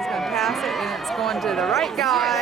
he's going to pass it, and it's going to the right guy.